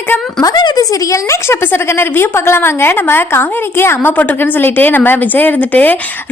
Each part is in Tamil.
வணக்கம். மகளிர் சீரியல் நெக்ஸ்ட் எபிசோடுக்கான ரிவ்யூ பார்க்கலாம் வாங்க. நம்ம காவேரிக்கு அம்மா போட்டிருக்குன்னு சொல்லிட்டு நம்ம விஜய் இருந்துட்டு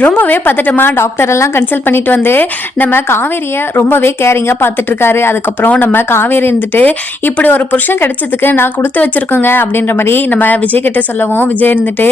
ரொம்பவே பதட்டமா டாக்டர் எல்லாம் கன்சல்ட் பண்ணிட்டு வந்து நம்ம காவேரியை ரொம்பவே கேரிங்காக பார்த்துட்டு இருக்காரு அதுக்கப்புறம் நம்ம காவேரி இருந்துட்டு இப்படி ஒரு புருஷன் கிடைச்சதுக்கு நான் கொடுத்து வச்சிருக்கோங்க அப்படின்ற மாதிரி நம்ம விஜய் கிட்ட சொல்லவும் விஜய் இருந்துட்டு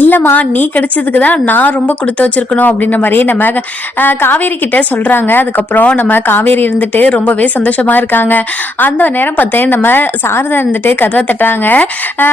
இல்லைம்மா நீ கிடைச்சதுக்கு தான் நான் ரொம்ப கொடுத்து வச்சிருக்கணும் அப்படின்ற மாதிரி நம்ம காவேரி கிட்ட சொல்றாங்க. அதுக்கப்புறம் நம்ம காவேரி இருந்துட்டு ரொம்பவே சந்தோஷமா இருக்காங்க. அந்த நேரம் பார்த்து நம்ம சாரதா இருந்துட்டு கதவை தட்டாங்க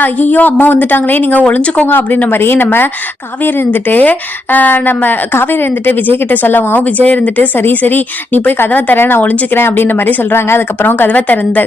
ஐயோ அம்மா வந்துட்டாங்களே நீங்க ஒளிஞ்சுக்கோங்க அப்படின்ற மாதிரி நம்ம காவேரி இருந்துட்டு நம்ம காவேரி இருந்துட்டு விஜய் கிட்ட சொல்லவும் விஜய் இருந்துட்டு சரி சரி நீ போய் கதவை தர நான் ஒளிஞ்சுக்கிறேன் அப்படின்ற மாதிரி சொல்றாங்க. அதுக்கப்புறம் கதவை திறந்த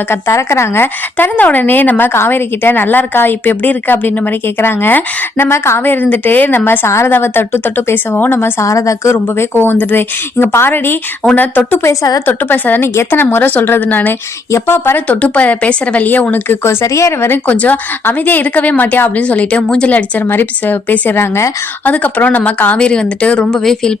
திறக்கிறாங்க. திறந்த உடனே நம்ம காவேரி கிட்ட நல்லா இருக்கா? இப்போ எப்படி இருக்கு? அப்படின்ற மாதிரி கேக்குறாங்க. நம்ம காவேரி இருந்துட்டு நம்ம சாரதாவை தொட்டு தொட்டு பேசவும் நம்ம சாரதாக்கு ரொம்பவே கோவம் வந்துடுது. இங்க பாரடி உன்னை தொட்டு பேசாத தொட்டு பேசாதன்னு எத்தனை முறை சொல்றது நான்? எப்போ பாரு தொட்டு ப- பேசுற வழியே உனக்கு இருக்கும். சரியாயிர வரைக்கும் கொஞ்சம் அமைதியாக இருக்கவே மாட்டியா? அப்படின்னு சொல்லிட்டு மூஞ்சல் அடிச்சிற மாதிரி பேசிடுறாங்க. அதுக்கப்புறம் நம்ம காவேரி வந்துட்டு ரொம்பவே ஃபீல்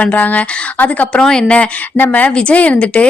பண்ணுறாங்க அதுக்கப்புறம் என்ன? நம்ம விஜய் இருந்துட்டு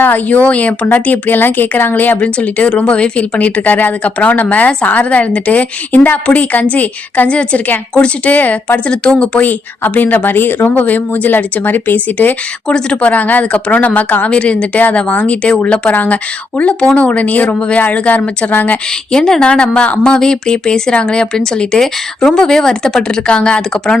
ஐயோ என் பொண்டாட்டி இப்படியெல்லாம் கேட்குறாங்களே அப்படின்னு சொல்லிட்டு ரொம்பவே ஃபீல் பண்ணிட்டு இருக்காரு அதுக்கப்புறம் நம்ம சாரதா இருந்துட்டு இந்தா புடி கஞ்சி கஞ்சி வச்சிருக்கேன். குடிச்சிட்டு படுத்துட்டு தூங்கு போய். அப்படின்ற மாதிரி ரொம்பவே மூஞ்சில் அடிச்ச மாதிரி பேசிட்டு கொடுத்துட்டு போறாங்க. அதுக்கப்புறம் நம்ம காவேரி இருந்துட்டு அதை வாங்கிட்டு உள்ள போறாங்க. உள்ள போன உடனே ரொம்பவே அழுக ஆரம்பிச்சிடுறாங்க. என்னன்னா நம்ம அம்மாவே இப்படியே பேசுறாங்களே அப்படின்னு சொல்லிட்டு ரொம்பவே வருத்தப்பட்டிருக்காங்க. அதுக்கப்புறம்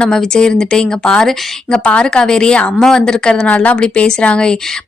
நம்ம விஜய் இருந்துட்டு இங்க பாரு இங்க பாரு காவேரி அம்மா வந்திருக்கிறதுனால தான் அப்படி பேசுறாங்க.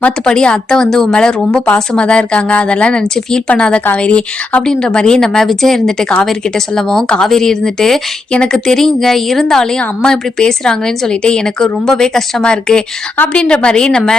மற்றபடி அத்தை வந்து உன் மேல ரொம்ப பாசமா தான் இருக்காங்க. அதெல்லாம் நினைச்சு ஃபீல் பண்ணாத காவேரி. அப்படின்ற மாதிரி நம்ம விஜய் இருந்துட்டு காவேரி கிட்ட சொல்லவும் காவேரி இருந்துட்டு எனக்கு தெரியுங்க இருந்தாலையும் அம்மா இப்படி பேசுறாங்களேன்னு சொல்லிட்டு எனக்கு ரொம்பவே கஷ்டமா இருக்கு. அப்படின்ற மாதிரி நம்ம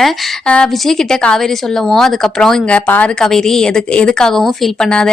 விஜய் கிட்ட காவேரி சொல்லவும் அதுக்கப்புறம் இங்க பாரு காவேரி எதுக்கு எதுக்காகவும் ஃபீல் பண்ணாத.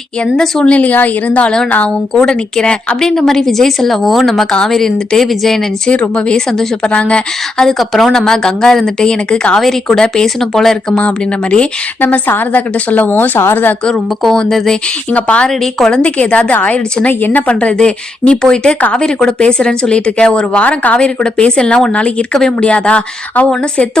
எந்த எந்த சூழ்நிலையா இருந்தாலும் நான் உன் கூட நிக்கிறேன் அப்படின்ற மாதிரி விஜய் சொல்லவும் நம்ம காவேரி இருந்துட்டு விஜய் நினைச்சு ரொம்பவே சந்தோஷப்படுறாங்க. அதுக்கப்புறம் நம்ம கங்கா இருந்துட்டு எனக்கு காவேரி கூட பேசணும் போல இருக்குமா அப்படின்ற மாதிரி நம்ம சாரதா கிட்ட சொல்லவும் சாரதாக்கு ரொம்ப கோவம் வந்தது. இங்க பாருடி குழந்தைக்கு ஏதாவது ஆயிடுச்சுன்னா என்ன பண்றது? நீ போயிட்டு காவேரி கூட பேசுறேன்னு சொல்லிட்டு இருக்க. ஒரு வாரம் காவேரி கூட பேசலாம் உன்னால இருக்கவே முடியாதா? அவ ஒன்றும் செத்து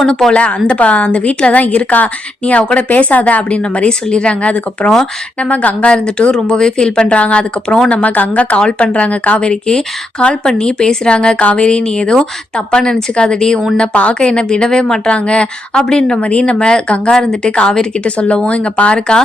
ஒன்றும் போல அந்த ப அந்த வீட்டில் தான் இருக்கா. நீ அவ கூட பேசாத அப்படின்ற மாதிரி சொல்லிடுறாங்க. அதுக்கப்புறம் நம்ம கங்கா இருந்து வந்துட்டு ரொம்பவே ஃபீல் பண்ணுறாங்க அதுக்கப்புறம் நம்ம கங்கா கால் பண்ணுறாங்க காவேரிக்கு. கால் பண்ணி பேசுகிறாங்க காவேரி நீ ஏதோ தப்பாக நினச்சிக்காதடி. உன்னை பார்க்க என்ன விடவே மாட்றாங்க. அப்படின்ற மாதிரி நம்ம கங்கா இருந்துட்டு காவேரி கிட்ட சொல்லவும் இங்கே பாருக்கா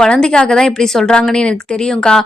குழந்தைக்காக தான் இப்படி சொல்கிறாங்கன்னு எனக்கு தெரியும்க்கா.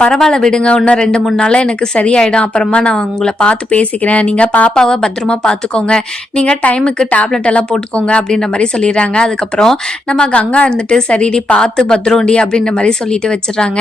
பரவாயில்ல விடுங்க இன்னும் ரெண்டு மூணு நாளில் எனக்கு சரியாயிடும். அப்புறமா நான் உங்களை பார்த்து பேசிக்கிறேன். நீங்கள் பாப்பாவை பத்திரமா பார்த்துக்கோங்க. நீங்கள் டைமுக்கு டேப்லெட் எல்லாம் போட்டுக்கோங்க. அப்படின்ற மாதிரி சொல்லிடுறாங்க. அதுக்கப்புறம் நம்ம கங்கா இருந்துட்டு சரிடி பார்த்து பத்திரம்டி. அப்படின்ற மாதிரி சொல்லி சொல்லிட்டு வச்சிடுறாங்க.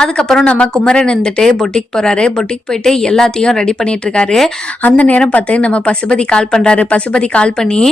அதுக்கப்புறம் நம்ம குமரன் இருந்துட்டு பொட்டிக் போறாரு. பொட்டிக் போயிட்டு எல்லாத்தையும் ரெடி பண்ணிட்டு இருக்காரு அந்த நேரம் பார்த்து நம்ம பசுபதி கால் பண்றாரு. பசுபதி கால் பண்ணி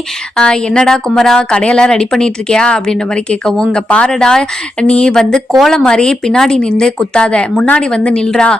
என்னடா குமரா கடையெல்லாம் ரெடி பண்ணிட்டு இருக்கியா அப்படின்ற மாதிரி கேட்கவும் இங்க பாருடா நீ வந்து கோலம் மாதிரி பின்னாடி நின்று குத்தாத. முன்னாடி வந்து நில்றா.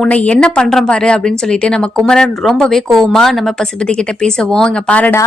உன்னை என்ன பண்றேன் பாரு அப்படின்னு சொல்லிட்டு நம்ம குமரன் ரொம்பவே கோவமா நம்ம பசுபதி கிட்ட பேசுவோம். இங்க பாருடா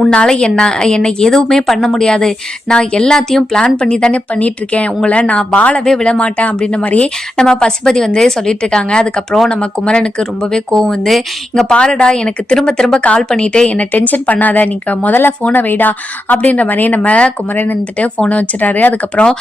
உன்னால் உன்னால என்ன என்னை எதுவுமே பண்ண முடியாது. நான் எல்லாத்தையும் பிளான் பண்ணி தானே பண்ணிட்டு இருக்கேன் உங்களை நான் வாழவே விட மாட்டேன் அப்படின்ற மாதிரி நம்ம பசுபதி வந்து சொல்லிட்டு இருக்காங்க அதுக்கப்புறம் நம்ம குமரனுக்கு ரொம்பவே கோவம் வந்து இங்க பாருடா எனக்கு திரும்ப திரும்ப கால் பண்ணிட்டு என்னை டென்ஷன் பண்ணாத நீங்க முதல்ல போனை வைடா அப்படின்ற மாதிரி நம்ம குமரன் இருந்துட்டு போனை வச்சிடறாரு. அதுக்கப்புறம்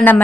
நம்ம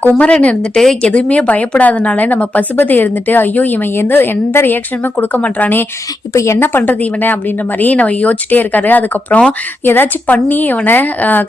குமரன் இருந்துட்டு எதுவுமே பயப்படாதனால நம்ம பசுபதி இருந்துட்டு ஐயோ இவன் எந்த எந்த ரியாக்ஷனுமே கொடுக்க மாட்டானே இப்போ என்ன பண்றது இவனை? அப்படின்ற மாதிரி நம்ம யோசிச்சுட்டே இருக்காரு. அதுக்கப்புறம் ஏதாச்சும் பண்ணி இவனை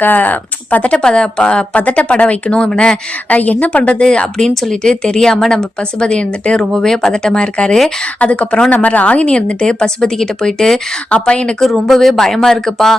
க- பதட்ட பத ப- பதட்டப்பட வைக்கணும் இவனை ஆஹ் என்ன பண்றது அப்படின்னு சொல்லிட்டு தெரியாம நம்ம பசுபதி இருந்துட்டு ரொம்பவே பதட்டமா இருக்காரு. அதுக்கப்புறம் நம்ம ராகினி இருந்துட்டு பசுபதி கிட்ட போயிட்டு அப்பா எனக்கு ரொம்பவே பயமா இருக்குப்பா.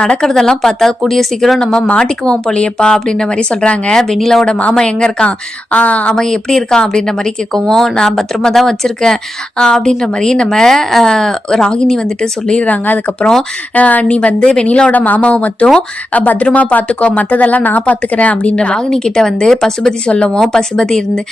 நடக்கிறதெல்லாம் பார்த்தா கூடிய சீக்கிரம் நம்ம மாட்டிக்குவோம் போலியேப்பா அப்படின்ற மாதிரி சொல்றாங்க. வெண்ணிலாவோட மாமா எங்க இருக்கான்? அவன் எப்படி இருக்கான்? அப்படின்ற மாதிரி கேட்கவும் நான் பத்திரமா தான் வச்சிருக்கேன். அப்படின்ற மாதிரி நம்ம ராகினி வந்துட்டு சொல்லிடுறாங்க. அதுக்கப்புறம் நீ வந்து வெண்ணிலாவோட மாமாவை மட்டும் பத்திரமா பார்த்துக்கோ. மற்றதெல்லாம் நான் பார்த்துக்கிறேன் அப்படின்ற ராகினி கிட்ட வந்து பசுபதி சொல்லவும் பசுபதி இருந்து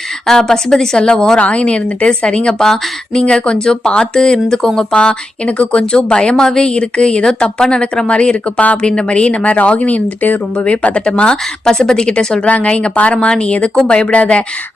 பசுபதி சொல்லவும் ராகினி இருந்துட்டு சரிங்கப்பா நீங்கள் கொஞ்சம் பார்த்து இருந்துக்கோங்கப்பா எனக்கு கொஞ்சம் பயமாகவே இருக்குது ஏதோ தப்பாக நடக்கிற மாதிரி இருக்குப்பா அப்படின்ற மாதிரி நம்ம ராகினி இருந்துட்டு ரொம்பவே பதட்டமாக பசுபதி கிட்ட சொல்கிறாங்க இங்கே பாருமா நீ எதுக்கும் பயப்படாத.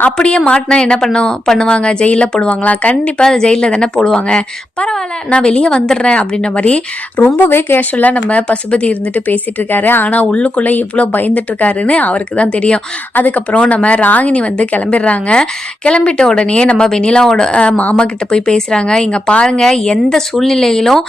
அப்படியே மாட்டினா என்ன பண்ண பண்ணுவாங்க? ஜெயிலில் போடுவாங்களா? கண்டிப்பாக ஜெயிலில் தானே போடுவாங்க. பரவாயில்ல நான் வெளியே வந்துடுறேன் அப்படின்ற மாதிரி ரொம்பவே கேஷுவலாக நம்ம பசுபதி இருந்துட்டு பேசிகிட்டு இருக்காரு. ஆனால் உள்ளுக்குள்ளே எவ்வளோ பயந்துட்டு இருக்காருன்னு அவருக்கு தான் தெரியும். அதுக்கப்புறம் நம்ம ராகினி வந்து கிளம்பிடுறாங்க. கிளம்பிட்ட உடனே நம்ம வெண்ணிலாவோட மாமா கிட்ட போய் பேசுகிறாங்க இங்கே பாருங்க எந்த சூழ்நிலையிலும்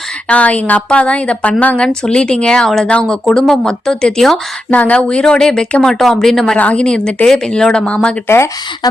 எங்கள் அப்பா தான் இதை பண்ணாங்கன்னு சொல்லிட்டீங்க. அவ்வளோதான் உங்கள் குடும்பம் மொத்தத்தையும் நாங்கள் உயிரோடே வைக்க மாட்டோம் அப்படின்னு நம்ம ராகினி இருந்துட்டு வெண்ணிலோட மாமா கிட்ட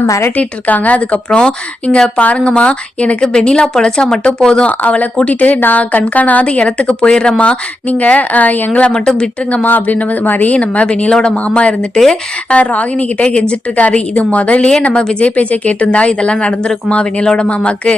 மிரட்டிட்டு இருக்காங்க. அதுக்கப்புறம் இங்கே பாருங்கம்மா எனக்கு வெண்ணிலா பொழைச்சா மட்டும் போதும். அவளை கூட்டிட்டு நான் கண்காணாத இடத்துக்கு போயிடுறேம்மா. நீங்கள் எங்களை மட்டும் விட்டுருங்கம்மா அப்படின்ற மாதிரி நம்ம வெண்ணிலோட மாமா இருந்துட்டு அஹ், ராகினி கிட்டே கெஞ்சிட்டு இருக்காரு இது முதல்லயே நம்ம விஜய் பேச்சை கேட்டிருந்தா இதெல்லாம் நடந்திருக்குமா வெண்ணிலோட மாமாக்கு?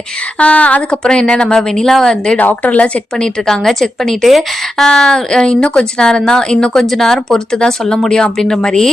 அதுக்கப்புறம் என்ன? நம்ம வெண்ணிலா வந்து டாக்டர்லாம் செக் பண்ணிட்டு இருக்காங்க செக் பண்ணிட்டு இன்னும் கொஞ்ச நேரம் தான் இன்னும் கொஞ்ச நேரம் பொறுத்து தான் சொல்ல முடியும் அப்படின்ற மாதிரி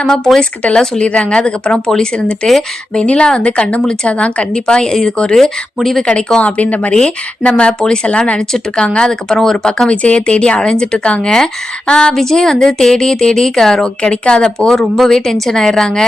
நம்ம போலீஸ் கிட்ட எல்லாம் சொல்லிடுறாங்க. அதுக்கப்புறம் போலீஸ் இருந்துட்டு வெண்ணிலா வந்து கண்ணு முழிச்சாதான் கண்டிப்பா இதுக்கு ஒரு முடிவு கிடைக்கும் அப்படின்ற மாதிரி நம்ம போலீஸ் எல்லாம் நினைச்சிட்டு இருக்காங்க அதுக்கப்புறம் ஒரு பக்கம் விஜயை தேடி அலைஞ்சிட்டு இருக்காங்க விஜய் வந்து தேடி தேடி க- கிடைக்காதப்போ ரொம்பவே டென்ஷன் ஆயிடுறாங்க.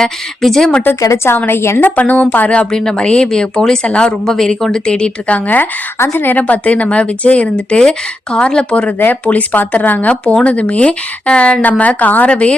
விஜய் மட்டும் கிடைச்சா அவனை என்ன பண்ணுவோம் பாரு அப்படின்ற மாதிரியே போலீஸ் எல்லாம் ரொம்ப வெறி கொண்டு தேடிட்டு இருக்காங்க. அந்த நேரம் பார்த்து நம்ம விஜய் இருந்துட்டு கார்ல போடுறத போலீஸ் பார்த்துடுறாங்க போனதுமே நம்ம காரவே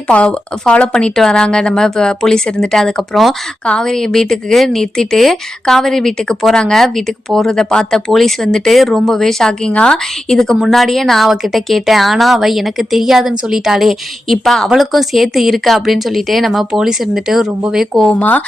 ஃபாலோ பண்ணிட்டு வராங்க. நம்ம போலீஸ் இருந்துட்டு அதுக்கப்புறம் காவேரி வீட்டுக்கு நிறுத்திட்டு காவேரி வீட்டுக்கு போறாங்க. வீட்டுக்கு போறத பார்த்த போலீஸ் வந்துட்டு ரொம்பவே ஷாக்கிங்கா இதுக்கு முன்னாடியே நான் அவகிட்ட கேட்டேன். ஆனா அவ எனக்கு தெரியாதுன்னு சொல்லிட்டாலே இப்ப அவளுக்கும் சேர்த்து இருக்கு அப்படின்னு சொல்லிட்டு நம்ம போலீஸ் இருந்துட்டு ரொம்பவே கோவமா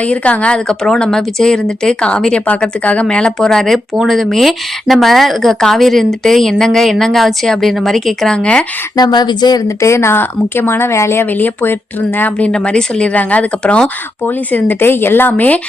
இருக்காங்க. அதுக்கப்புறம் நம்ம விஜய் இருந்துட்டு காவிரியை பார்க்கறதுக்காக மேலே போறாரு. போனதுமே நம்ம க- காவேரி இருந்துட்டு என்னங்க என்னங்க ஆச்சு? அப்படின்ற மாதிரி கேட்குறாங்க நம்ம விஜய் இருந்துட்டு நான் முக்கியமான வேலையாக வெளியே போயிட்டு இருந்தேன் அப்படின்ற மாதிரி சொல்லிடுறாங்க. அதுக்கப்புறம் போலீஸ் இருந்துட்டு எல்லாமே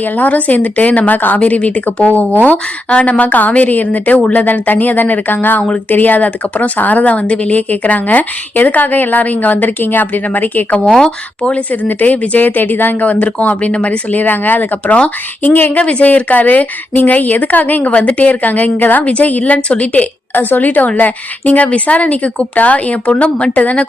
எல்லாரும் சேர்ந்துட்டு நம்ம காவேரி வீட்டுக்கு போவோம் நம்ம காவேரி இருந்துட்டு உள்ள தானே தனியாக தானே இருக்காங்க. அவங்களுக்கு தெரியாது. அதுக்கப்புறம் சாரதா வந்து வெளியே கேட்குறாங்க எதுக்காக எல்லாரும் இங்கே வந்திருக்கீங்க? அப்படின்ற மாதிரி கேட்கவும் போலீஸ் இருந்துட்டு விஜயை தேடி தான் இங்கே வந்திருக்கோம் அப்படின்ற மாதிரி சொல்லிடுறாங்க. அதுக்கப்புறம் இங்கே எங்கே விஜய் இருக்காரு? நீங்கள் எதுக்காக இங்கே வந்துட்டே இருக்காங்க? இங்கே தான் விஜய் இல்லைன்னு சொல்லிட்டு சொல்லிட்டோம்ல. நீங்கள் விசாரணைக்கு கூப்பிட்டா என் பொண்ணை மட்டும் தானே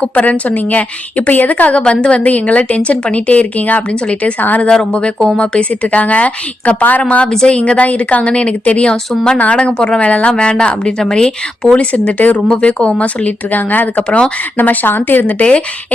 கூப்பிட்றேன்னு சொன்னீங்க. இப்போ எதுக்காக வந்து வந்து எங்களை டென்ஷன் பண்ணிட்டே இருக்கீங்க அப்படின்னு சொல்லிட்டு சாரதா ரொம்பவே கோவமா பேசிட்டு இருக்காங்க. இங்கே பாருமா விஜய் இங்கே தான் இருக்காங்கன்னு எனக்கு தெரியும். சும்மா நாடகம் போடுற வேலைலாம் வேண்டாம் அப்படின்ற மாதிரி போலீஸ் இருந்துட்டு ரொம்பவே கோவமா சொல்லிட்டு இருக்காங்க. அதுக்கப்புறம் நம்ம சாந்தி இருந்துட்டு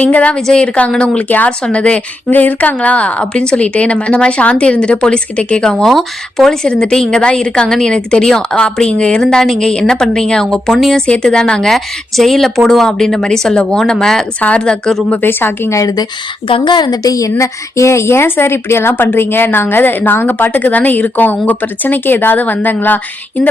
இங்கே தான் விஜய் இருக்காங்கன்னு உங்களுக்கு யார் சொன்னது? இங்கே இருக்காங்களா? அப்படின்னு சொல்லிட்டு நம்ம நம்ம சாந்தி இருந்துட்டு போலீஸ் கிட்ட கேட்கவும் போலீஸ் இருந்துட்டு இங்கே தான் இருக்காங்கன்னு எனக்கு தெரியும். அப்படி இங்கே இருந்தால் நீங்கள் என்ன பண்ணுறீங்க உங்கள் பொண்ணையும் சேர்த்து தான் நாங்கள் ஜெயிலில் போடுவோம் அப்படின்ற மாதிரி சொல்லவும். நம்ம சாரதாக்கு ரொம்பவே ஷாக்கிங் ஆயிடுது. கங்கா இருந்துட்டு என்ன ஏன் ஏன் சார் இப்படியெல்லாம் பண்ணுறீங்க நாங்கள் நாங்கள் பாட்டுக்கு தானே இருக்கோம். உங்கள் பிரச்சனைக்கு ஏதாவது வந்தாங்களா? இந்த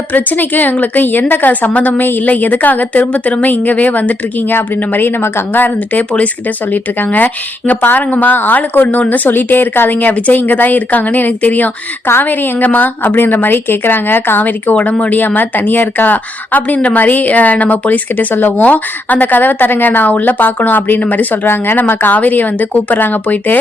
பிரச்சனைக்கும் எங்களுக்கும் எந்த க சம்மந்தமே இல்லை. எதுக்காக திரும்ப திரும்ப இங்கவே வந்துட்டு இருக்கீங்க அப்படின்ற மாதிரி நம்ம கங்கா இருந்துட்டு போலீஸ் கிட்ட சொல்லிட்டு இருக்காங்க. இங்க பாருங்கம்மா ஆளுக்கு ஒன்று ஒன்று சொல்லிட்டே இருக்காதீங்க. விஜய் இங்க தான் இருக்காங்கன்னு எனக்கு தெரியும். காவேரி எங்கம்மா? அப்படின்ற மாதிரி கேட்குறாங்க காவேரிக்கு உடம்பு முடியாம தனியா இருக்கா? அப்படின்னு அப்படின்ற மாதிரி நம்ம போலீஸ் கிட்ட சொல்லவும் அந்த கதவை தரங்க நான் உள்ள பார்க்கணும் அப்படின்ற மாதிரி சொல்றாங்க. நம்ம காவேரியை வந்து கூப்பிடுறாங்க போயிட்டு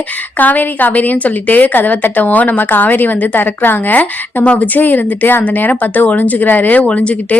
காவேரி காவேரின்னு சொல்லிட்டு கதவை தட்டவும் நம்ம காவேரி வந்து திறக்கிறாங்க. நம்ம விஜய் இருந்துட்டு அந்த நேரம் பார்த்து ஒளிஞ்சுக்கிறாரு. ஒளிஞ்சுக்கிட்டு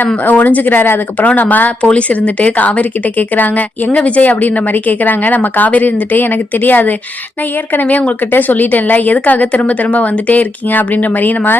நம்ம ஒளிஞ்சுக்கிறாரு. அதுக்கப்புறம் நம்ம போலீஸ் இருந்துட்டு காவேரி கிட்ட கேக்குறாங்க. எங்க விஜய்? அப்படின்ற மாதிரி கேக்குறாங்க. நம்ம காவேரி இருந்துட்டு எனக்கு தெரியாது. நான் ஏற்கனவே உங்ககிட்ட சொல்லிட்டேன்ல. எதுக்காக திரும்ப திரும்ப வந்துட்டே இருக்கீங்க? அப்படின்ற மாதிரி நம்ம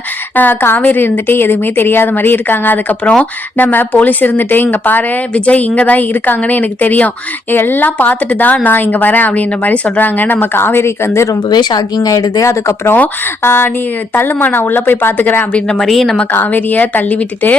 காவேரி இருந்துட்டு எதுவுமே தெரியாத மாதிரி இருக்காங்க. அதுக்கப்புறம் நம்ம போலீஸ் இருந்துட்டு இங்க பாரு விஜய் இங்கதான் இருக்காங்கன்னு எனக்கு தெரியும். எல்லாம் பார்த்துட்டு தான் நான் இங்க வரேன் அப்படின்ற மாதிரி சொல்றாங்க. நம்ம காவேரிக்கு வந்து ரொம்பவே ஷாக்கிங் ஆயிடுது. அதுக்கப்புறம் ஆஹ் நீ தள்ளுமா நான் உள்ள போய் பாத்துக்கிறேன் அப்படின்ற மாதிரி நம்ம காவேரியை தள்ளி விட்டுட்டு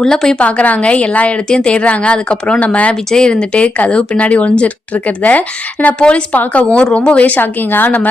உள்ள போய் பாக்குறாங்க எல்லா இடத்தையும் தேடுறாங்க. அதுக்கப்புறம் நம்ம விஜய் இருந்துட்டு கதவு பின்னாடி ஒழிஞ்சிட்டு இருக்கிறத நான் போலீஸ் பார்க்கவும் ரொம்பவே ஷாக்கிங்கா நம்ம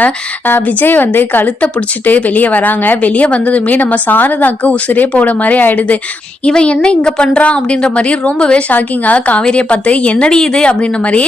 விஜய் வந்து கழுத்தை பிடிச்சிட்டு வெளியே வராங்க. வெளியே வந்ததுமே நம்ம சாரதாக்கு உசுரே போட மாதிரி ஆயிடுது. இவன் என்ன என்ன இங்க பண்றான் அப்படின்ற மாதிரி ரொம்பவே ஷாக்கிங்கா காவேரியை பார்த்து என்னடி இது? அப்படின்ற மாதிரி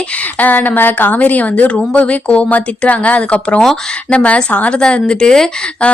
நம்ம காவேரியை வந்து ரொம்பவே கோவமா திட்டுறாங்க. அதுக்கப்புறம் நம்ம சாரதா இருந்துட்டு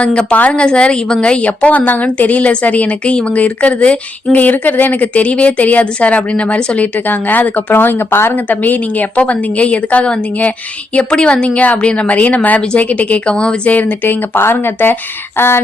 இங்க பாருங்க சார் இவங்க எப்போ வந்தாங்கன்னு தெரியல சார் எனக்கு இவங்க இருக்கிறது இங்க இருக்கிறது எனக்கு தெரியவே தெரியாது சார் அப்படின்ற மாதிரி சொல்லிட்டு இருக்காங்க. அதுக்கப்புறம் இங்க பாருங்க தம்பி நீங்க எப்போ வந்தீங்க? எதுக்காக வந்தீங்க? எப்படி வந்தீங்க? அப்படின்ற மாதிரி நம்ம விஜய் கிட்ட கேட்கவும் விஜய் இருந்துட்டு இங்க பாருங்க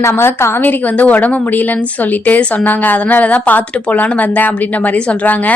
நம்ம காவேரிக்கு வந்து உடம்பு முடியலன்னு சொல்லிட்டு சொன்னாங்க. அதனாலதான் பார்த்துட்டு போகலான்னு வந்தேன் அப்படின்ற மாதிரி சொல்கிறாங்க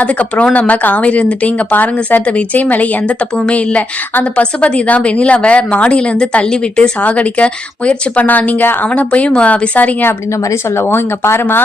அதுக்கப்புறம் நம்ம காவேரி இருந்துட்டு இங்கே பாருங்க சார் இந்த விஜய் மேலே எந்த தப்புமே இல்லை. அந்த பசுபதி தான் வெண்ணிலாவை மாடியிலேருந்து தள்ளி விட்டு சாகடிக்க முயற்சி பண்ணா. நீங்கள் அவனை போய் ம- விசாரிங்க அப்படின்ற மாதிரி சொல்லவும் இங்கே பாருமா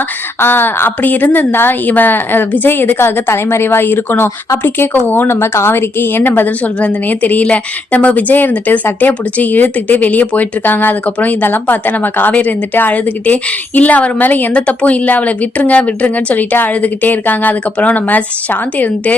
அப்படி இருந்திருந்தா இவன் விஜய் எதுக்காக தலைமறைவாக இருக்கணும்? அப்படி கேட்கவும் நம்ம காவேரிக்கு என்ன பதில் சொல்கிறதுனே தெரியல. நம்ம விஜய் இருந்துட்டு சட்டையை பிடிச்சி இழுத்துக்கிட்டே வெளியே போயிட்டு இருக்காங்க அதுக்கப்புறம் இதெல்லாம் பார்த்தா நம்ம காவேரி இருந்துட்டு அழுதுகிட்டே இல்லை அவர் மேலே எந்த தப்பும் இல்லை. அவளை விட்டுருங்க விட்டுருங்கன்னு சொல்லிட்டு அழுதுகிட்டே இருக்காங்க. அதுக்கப்புறம் நம்ம சாந்தி இருந்துட்டு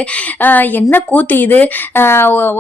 என்ன கூத்து இது?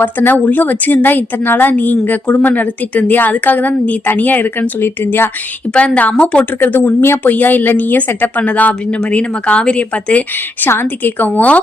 ஒருத்தனை உள்ள வச்சுருந்தா இத்தனை நாளா நீ இங்க குடும்பம் நடத்திட்டு இருந்தியா? அதுக்காக தான் நீ தனியா இருக்கேன்னு சொல்லிட்டு இருந்தியா? இப்ப இந்த அம்மா போட்டிருக்கிறது உண்மையா பொய்யா? இல்ல நீயே செட்டப் பண்ணதா? அப்படின்ற மாதிரி நம்ம காவேரியை பார்த்து சாந்தி கேட்கவும்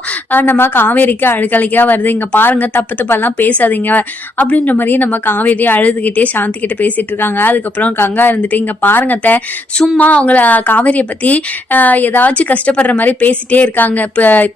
நம்ம காவேரிக்கு அழுகலைக்கா வருது? இங்க பாருங்க தப்பு தப்பெல்லாம் பேசாதீங்க. அப்படின்ற மாதிரி நம்ம காவேரி அழுதுகிட்டே சாந்தி கிட்ட பேசிட்டு இருக்காங்க. அதுக்கப்புறம் கங்கா இருந்துட்டு இங்க பாருங்கத்தை சும்மா அவங்கள காவேரியை பத்தி ஏதாச்சும் கஷ்டப்படுற மாதிரி பேசிட்டே இருக்காங்க.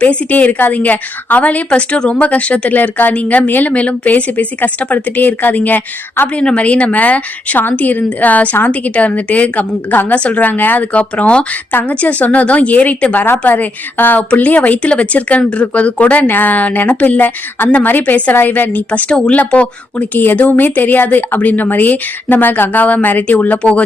பேசிட்டே இருக்காதீங்க. அவளே ஃபர்ஸ்ட் ரொம்ப கஷ்டத்துல இருக்கா. நீங்க மேலும் மேலும் பேசி பேசி கஷ்டப்படுத்திட்டே இருக்காதீங்க. அப்படின்ற மாதிரி நம்ம சாந்தி இருந்து சாந்தி கிட்ட இருந்துட்டு கம்- கங்கா சொல்றாங்க. அதுக்கப்புறம் தங்கச்சியை சொன்னதும் ஏறிட்டு வராப்பாரு பிள்ளைய வயிற்றுல வச்சிருக்கன்றது கூட நெ- நினப்பு இல்லை அந்த மாதிரி பேசுறா இவ. நீ ஃபர்ஸ்ட் உள்ள போ. உனக்கு எதுவுமே தெரியாது. அப்படின்ற மாதிரி நம்ம கங்காவை மிரட்டி உள்ள போக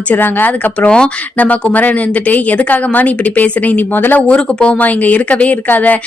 வச்சிடறாங்க. அதுக்கப்புறம் நம்ம குமரன் இருந்துட்டு எதுக்காகமா நீ இப்படி பேசுகிறேன் நீ முதல்ல ஊருக்கு போமா இங்க இருக்கவே இருக்காத.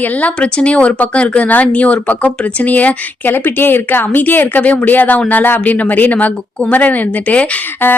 எல்லா பிரச்சனையும் ஒரு பக்கம் இருக்குதுன்னா நீ ஒரு பக்கம் பிரச்சனைய கிளப்பிட்டே இருக்க. அமைதியா இருக்கவே முடியாதா உன்னால? அப்படின்ற மாதிரி நம்ம கு- குமரன் இருந்துட்டு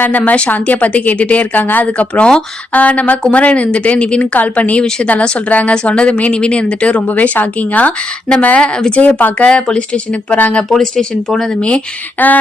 நம்ம சாந்தியை பார்த்து கேட்டுட்டே இருக்காங்க. அதுக்கப்புறம் நம்ம குமரன் இருந்துட்டு நிவின் கால் பண்ணி விஷயத்தெல்லாம் சொல்றாங்க. சொன்னதுமே நிவின் இருந்துட்டு ரொம்பவே ஷாக்கிங்கா நம்ம விஜயை பார்க்க போலீஸ் ஸ்டேஷனுக்கு போறாங்க. போலீஸ் ஸ்டேஷன் போனதுமே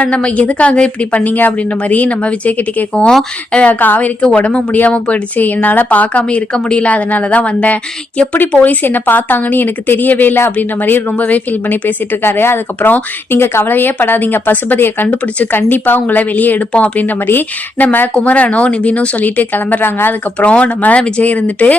நம்ம எதுக்காக இப்படி பண்ணீங்க? அப்படின்ற மாதிரி நம்ம விஜய் கிட்ட கேட்கவும் காவேரிக்கு உடம்பு முடியாம போயிடுச்சு. என்னால பார்க்காம இருக்க முடியல. அதனால தான் வந்தேன். எப்படி போலீஸ் என்ன பார்த்தாங்கன்னு எனக்கு தெரியவே இல்லை அப்படின்ற மாதிரி ரொம்பவே ஃபீல் பண்ணி பேசிட்டு இருக்காரு. அதுக்கப்புறம் நீங்க கவலையே படாதீங்க. பசுபதியை கண்டுபிடிச்சு கண்டிப்பா உங்களை வெளியே எடுப்போம் அப்படின்ற மாதிரி நம்ம குமரனும் நிவினும் சொல்லிட்டு கிளம்புறாங்க. அதுக்கப்புறம் நம்ம விஜய் இருந்துட்டு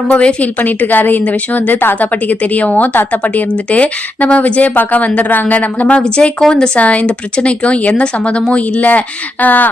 ரொம்பவே ஃபீல் பண்ணிட்டு இருக்காரு. இந்த விஷயம் வந்து தாத்தா பாட்டிக்கு தெரியவும் தாத்தா பாட்டி இருந்துட்டு நம்ம விஜயை பார்க்க வந்துடுறாங்க. நம்ம நம்ம விஜய்க்கும் இந்த ச இந்த பிரச்சனைக்கும் எந்த சம்மதமும் இல்லை.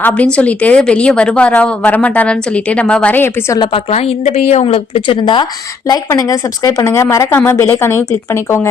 அப்படின்னு சொல்லிட்டு வெளியே வருவாரா வரமாட்டாரான்னு சொல்லிட்டு நம்ம வர எபிசோட்ல பார்க்கலாம். இந்த வீடியோ உங்களுக்கு பிடிச்சிருந்தா லைக் பண்ணுங்க சப்ஸ்கிரைப் பண்ணுங்க. மறக்காம பெலைக்கானையும் கிளிக் பண்ணிக்கோங்க.